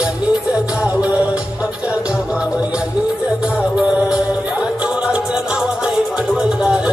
यांनी जगावं आमच्या कामावर यांनी जगावं या चोरांचं नाव आहे भांडवलदार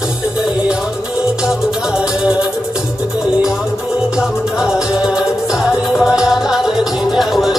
शेतकरी आम्ही कामगार. शेतकरी आम्ही कामगार. सारी माया लाल झेंड्यावर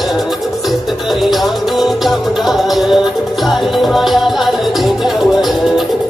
शेतकरी आम्ही कामगार. सारी माया लाल झेंड्यावर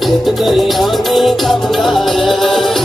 शेतकरी आम्ही कामगार.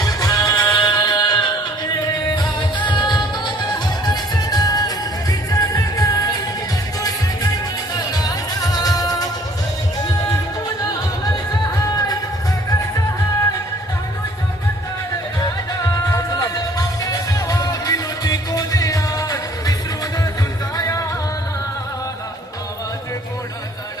ಕೊಡಗಡ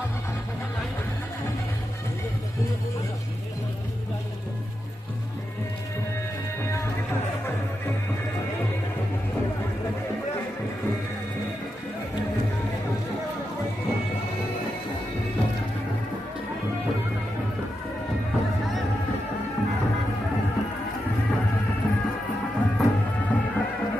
आप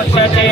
पक्षाचे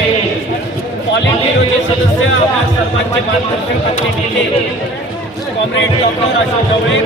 पॉलिट ब्युरोचे सदस्य आपल्या सर्वांचे मार्गदर्शक आपले नेते कॉम्रेड डॉक्टर अशोक ढवळे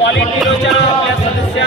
पॉलिट ब्युरोच्या आपल्या सदस्या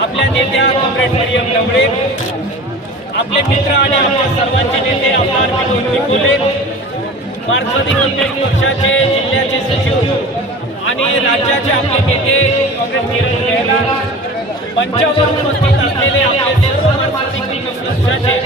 आपल्या नेत्या कॉम्रेड मरियम ढवळे आपले मित्र आणि आपल्या सर्वांचे नेते आमदार विनोद निकोले मार्क्सवादी कम्युनिस्ट पक्षाचे जिल्ह्याचे सचिव आणि राज्याचे आपले नेते कॉम्रेड किरण गेहला मंचावर उपस्थित असलेले आपले पक्षाचे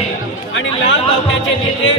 आणि लाल बावट्याचे नेते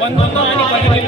बंधुत्व आणि बहिणी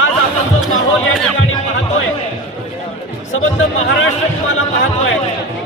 आज आपण जो माहोल या ठिकाणी पाहतोय संबंध महाराष्ट्र तुम्हाला पाहतोय.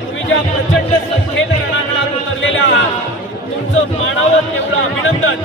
तुम्ही ज्या प्रचंड संख्येने रणांगणात उतरलेल्या आहात तुमचं मानावं तेवढं अभिनंदन.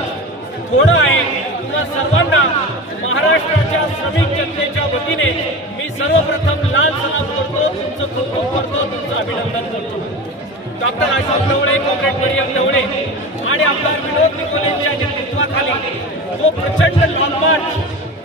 थोडं आहे तुम्हा सर्वांना महाराष्ट्राच्या श्रमिक जनतेच्या वतीने मी सर्वप्रथम लाल सलाम करतो तुमचं कौतुक करतो तुमचं अभिनंदन करतो. डॉक्टर अशोक ढवळे कॉम्रेड मरियम ढवळे आणि आमदार विनोद निकोलेंच्या नेतृत्वाखाली जो प्रचंड लॉंग मार्च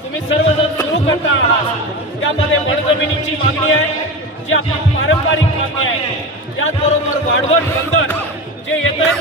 तुम्ही सर्वजण सुरू करता आहात त्यामध्ये वनजमिनीची मागणी आहे जी आपली पारंपरिक मागणी आहे. त्याचबरोबर वाढवण बंधन जे येत आहे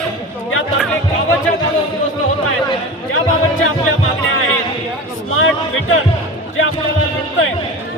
त्यात आपले गावाच्या गावं उद्ध्वस्त होत आहेत. त्याबाबतच्या आपल्या मागण्या आहेत. स्मार्ट मीटर जे आपल्याला मिळतंय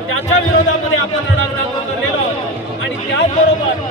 त्याच्या विरोधामध्ये आपण लढा उतरलेलो आहोत. आणि त्याचबरोबर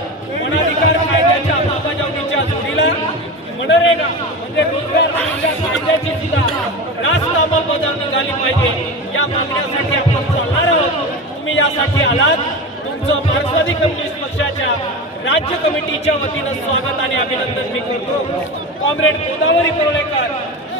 वनाधिकार कायद्याच्या अंमलबजावणीच्या जोडीला मनरेगा म्हणजे रोजगार कायद्याची सुद्धा जास्त अंमलबजावणी झाली पाहिजे. या मागण्यासाठी आपण चालणार आहोत. तुम्ही यासाठी आलात. तुमचं मार्क्सवादी कम्युनिस्ट पक्षाच्या राज्य कमिटीच्या वतीनं स्वागत आणि अभिनंदन मी करतो. कॉम्रेड गोदावरी पुरवळेकर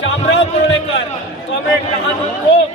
शामराव पुरवळेकर कॉम्रेड लहानू ओम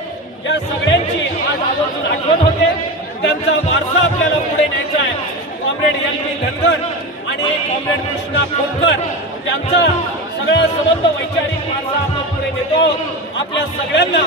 या सगळ्यांची आज आवर्जून आठवण होते. त्यांचा वारसा आपल्याला पुढे न्यायचा आहे. कॉम्रेड एल पी धनगर आणि कॉम्रेड कृष्णा खोपकर त्यांचा सगळा संबंध वैचारिक वारसा आपण पुढे नेतो. आहोत. आपल्या सगळ्यांना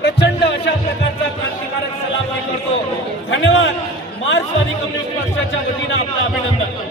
प्रचंड अशा प्रकारचा क्रांतिकारक सलाम मी करतो. धन्यवाद. मार्क्सवादी कम्युनिस्ट पक्षाच्या वतीनं आपलं अभिनंदन.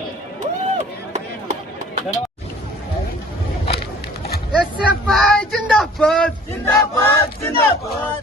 एसएफआय जिंदाबाद. जिंदाबाद जिंदाबाद.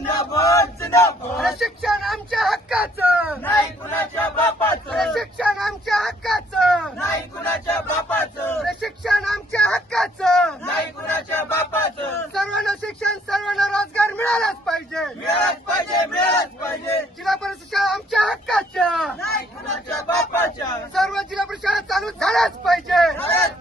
जिंदाबाद जिंदाबाद. शिक्षण आमच्या हक्काचं. नाही कुणाच्या बापाचं. शिक्षण आमच्या हक्काचं. नाही कुणाच्या बापाचं. अरे शिक्षण आमच्या हक्काचं. नाही कुणाच्या बापाचं. सर्वांना शिक्षण सर्वांना रोजगार मिळालाच पाहिजे मिळालंच पाहिजे मिळालंच पाहिजे जिल्हा परिषद शाळा आमच्या हक्काच्या नाही कुणाच्या बापाच्या सर्व जिल्हा परिषद शाळा चालू झाल्याच पाहिजे झालंच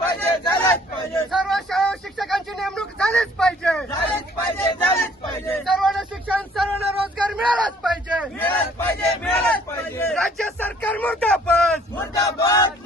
पाहिजे झालंच पाहिजे सर्व शाळा शिक्षकांची नेमणूक झालीच पाहिजे झालीच पाहिजे झालीच पाहिजे सर्वांना शिक्षण सर्वांना रोजगार मिळालाच पाहिजे. मिळालंच पाहिजे मिळालंच पाहिजे. राज्य सरकार मुर्दाबाद मुर्दाबाद